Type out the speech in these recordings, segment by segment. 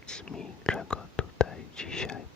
powiedz mi, czego tutaj dzisiaj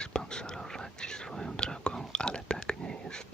sponsorować swoją drogą, ale tak nie jest.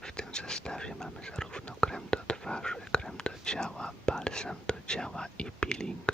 W tym zestawie mamy zarówno krem do twarzy, krem do ciała, balsam do ciała i peeling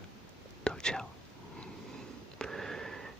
do ciała.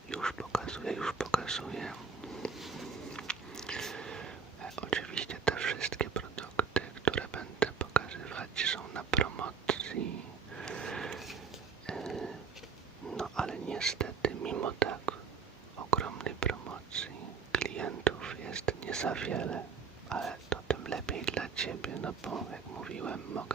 Już pokazuję, już pokazuję.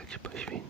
давайте посвинь.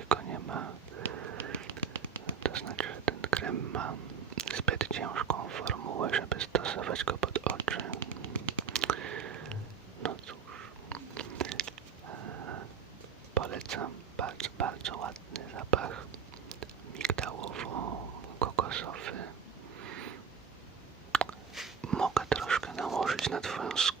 jest na twoją skórę.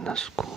nas com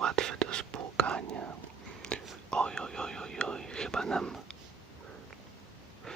łatwe do spłukania. Oj, oj, oj, oj, oj, chyba nam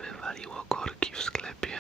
wywaliło korki w sklepie.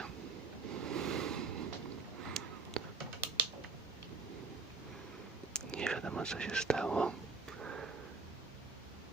Nie wiadomo co się stało.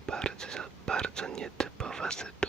Bardzo, bardzo nietypowa sytuacja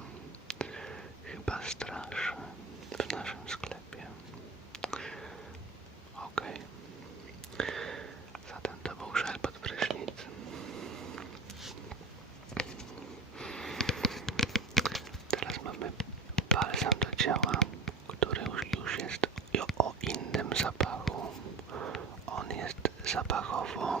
zapachowo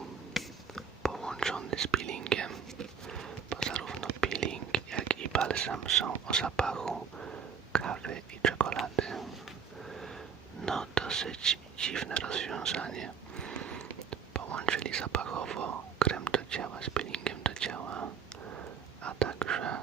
połączony z peelingiem, bo zarówno peeling jak i balsam są o zapachu kawy i czekolady. No dosyć dziwne rozwiązanie. Połączyli zapachowo krem do ciała z peelingiem do ciała, a także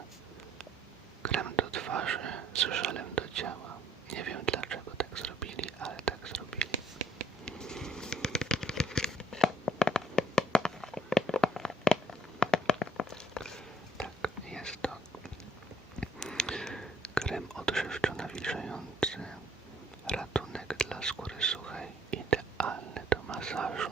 krem do twarzy z żelem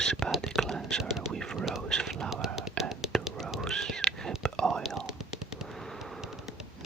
rose body cleanser with rose flower and rose hip oil.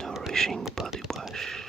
Nourishing body wash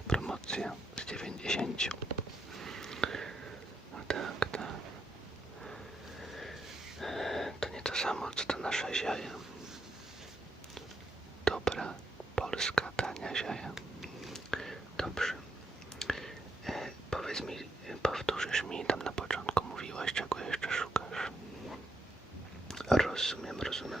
rozumiem, rozumiem.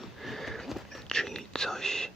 Czyli coś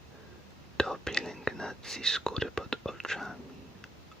do pielęgnacji skóry pod oczami.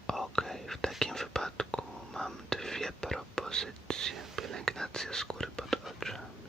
Okej, okay, w takim wypadku mam dwie propozycje. Pielęgnacja skóry pod oczami.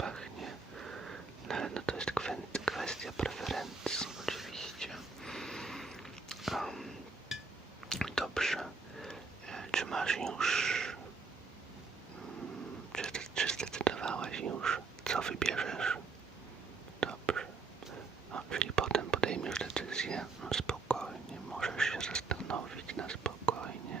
podejmiesz decyzję no, spokojnie, możesz się zastanowić na spokojnie.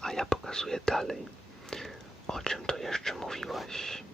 A ja pokazuję dalej, o czym to jeszcze mówiłaś.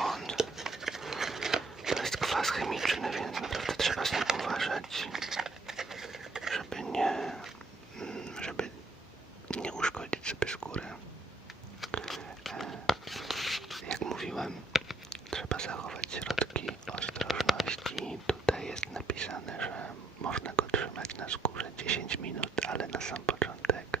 zachować środki ostrożności. Tutaj jest napisane, że można go trzymać na skórze 10 minut, ale na sam początek,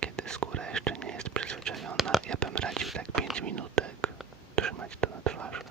kiedy skóra jeszcze nie jest przyzwyczajona, ja bym radził tak 5 minutek trzymać to na twarzy.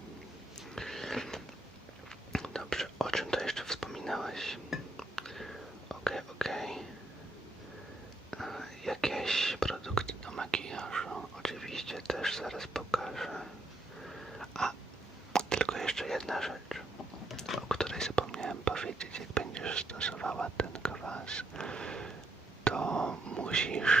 to musisz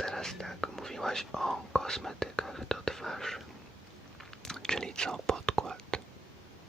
teraz tak, mówiłaś o kosmetykach do twarzy, czyli co? Podkład,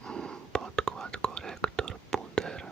hmm, podkład, korektor, puder.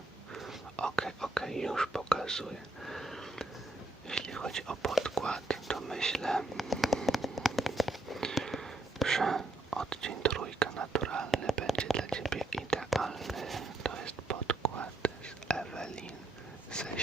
Ok, ok, już pokazuję. Jeśli chodzi o podkład, to myślę, że odcień trójka naturalny będzie dla Ciebie idealny. To jest podkład z Evelyn ze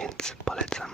więc polecam.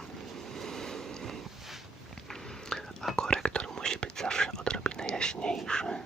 A korektor musi być zawsze odrobinę jaśniejszy.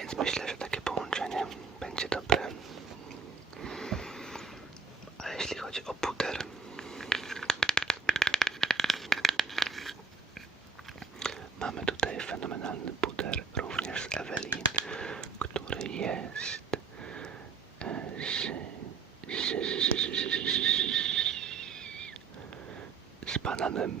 anderen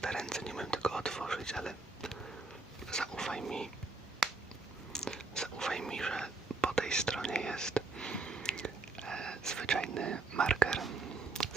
puste ręce, nie umiem tego otworzyć, ale zaufaj mi, zaufaj mi, że po tej stronie jest e, zwyczajny marker,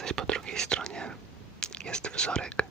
zaś po drugiej stronie jest wzorek.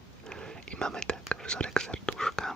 I mamy tak, wzorek serduszka,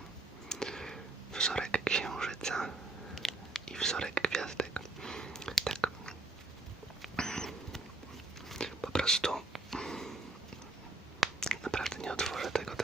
wzorek księżyca,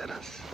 teraz.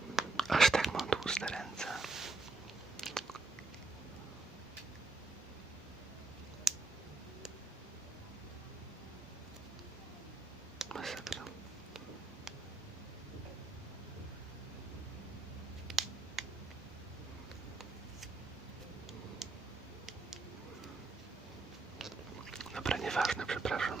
przepraszam.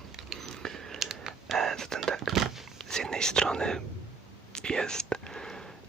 E, Zatem tak, z jednej strony jest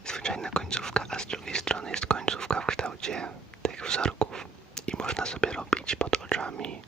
zwyczajna końcówka, a z drugiej strony jest końcówka w kształcie tych wzorków i można sobie robić pod oczami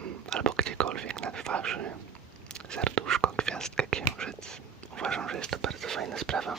mm, albo gdziekolwiek na twarzy serduszko, gwiazdkę, księżyc. Uważam, że jest to bardzo fajna sprawa.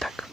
Tak.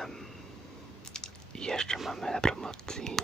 Um, jeszcze mamy na promocji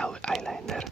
biały eyeliner,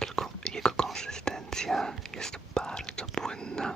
tylko jego konsystencja jest bardzo płynna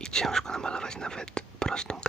i ciężko namalować nawet prostą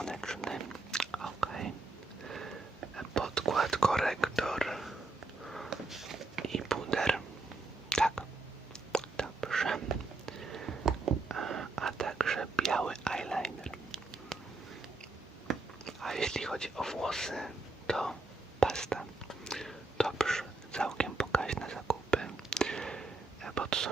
przeciwsłoneczny. Ok.